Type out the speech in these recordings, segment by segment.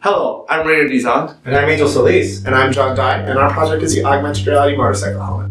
Hello, I'm Rainer Dizon. And I'm Angel Solis. And I'm John Dye. And our project is the Augmented Reality Motorcycle Helmet.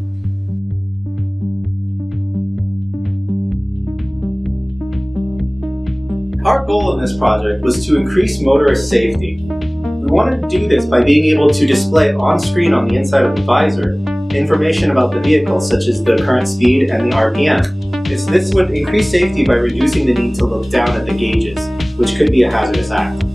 Our goal in this project was to increase motorist safety. We wanted to do this by being able to display on screen on the inside of the visor information about the vehicle, such as the current speed and the RPM. It's, this would increase safety by reducing the need to look down at the gauges, which could be a hazardous act.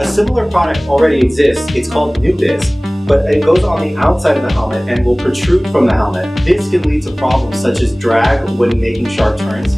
A similar product already exists, it's called NuViz, but it goes on the outside of the helmet and will protrude from the helmet. This can lead to problems such as drag when making sharp turns,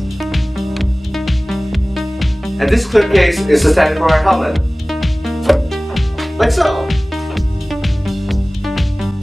And this clear case is the standard for our helmet. Like so.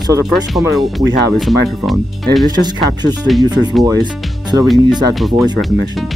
So the first component we have is a microphone, and it just captures the user's voice so that we can use that for voice recognition.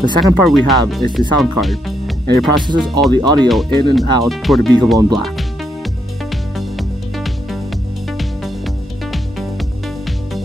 The second part we have is the sound card, and it processes all the audio in and out for the BeagleBone Black.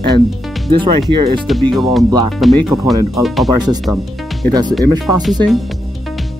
And this right here is the BeagleBone Black, the main component of, of our system. It does the image processing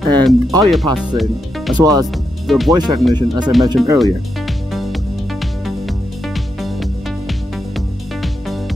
and audio processing, as well as the voice recognition as I mentioned earlier.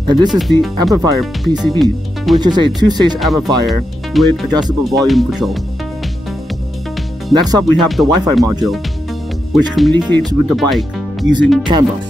And this is the amplifier PCB, which is a two-stage amplifier with adjustable volume control. Next up we have the Wi-Fi module, which communicates with the bike using CAN bus.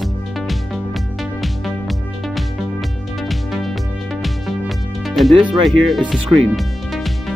And this right here is the screen.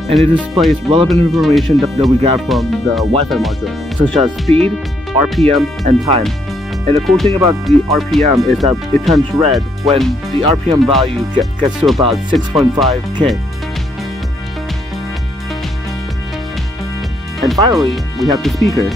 And it displays relevant information that, that we got from the Wi-Fi module, such as speed, RPM, and time. And the cool thing about the RPM is that it turns red when the RPM value get, gets to about 6.5k. And finally, we have the speaker,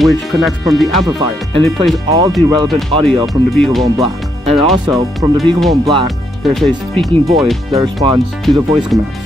which connects from the amplifier, and it plays all the relevant audio from the BeagleBone Black. And also, from the BeagleBone Black, there's a speaking voice that responds to the voice commands.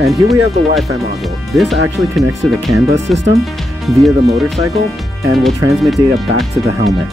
And here we have the Wi-Fi module. This actually connects to the CAN bus system via the motorcycle and will transmit data back to the helmet.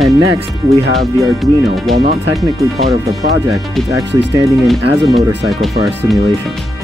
And next, we have the Arduino. While not technically part of the project, it's actually standing in as a motorcycle for our simulations.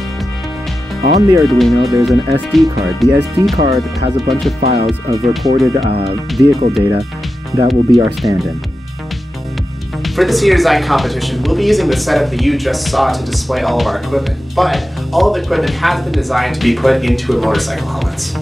On the Arduino, there's an SD card. The SD card has a bunch of files of recorded uh, vehicle data that will be our stand-in. For this year's design competition, we'll be using the setup that you just saw to display all of our equipment, but all of the equipment has been designed to be put into a motorcycle helmet.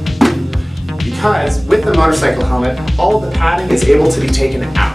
Because with the motorcycle helmet, all the padding is able to be taken out,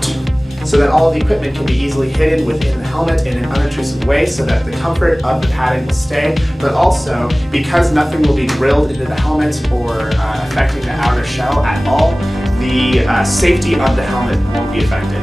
so that all the equipment can be easily hidden within the helmet in an unobtrusive way so that the comfort of the padding will stay, but also because nothing will be drilled into the helmet or uh, affecting the outer shell at all, the uh, safety of the helmet won't be affected.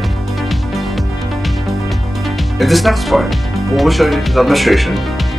In this next part, we will show you the demonstration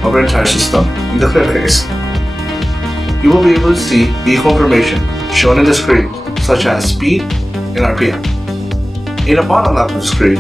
of our entire system in the clear case. You will be able to see vehicle information shown in the screen, such as speed and RPM. In the bottom left of the screen,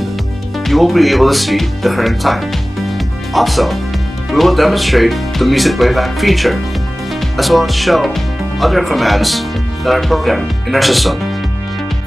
you will be able to see the current time. Also, we will demonstrate the music playback feature, as well as show other commands that are programmed in our system.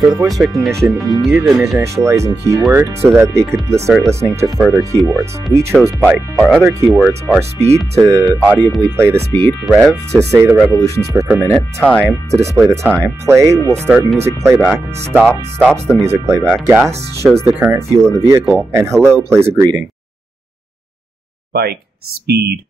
For the voice recognition, we needed an initializing keyword so that it could start listening to further keywords. We chose bike. Our other keywords are speed to audibly play the speed, rev to say the revolutions per, per minute, time to display the time, play will start music playback, stop stops the music playback, gas shows the current fuel in the vehicle, and hello plays a greeting. bike, speed,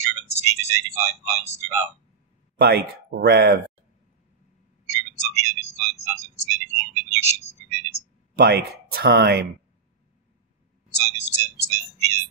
Current speed is 85 miles per hour. bike, rev, bike, time, Time is 10:12 p.m.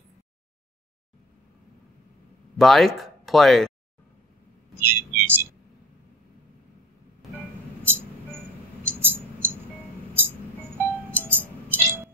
Bike, play. Play music.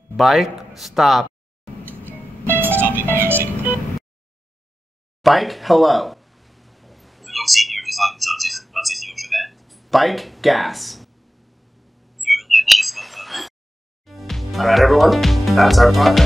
Bike, stop. Stopping music. Bike, hello. Hello, senior design judges. What is your command? Bike, gas. Fuel level is confirmed. Alright everyone, that's our project.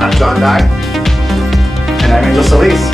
I'm John Dye. And I'm Angel Solis.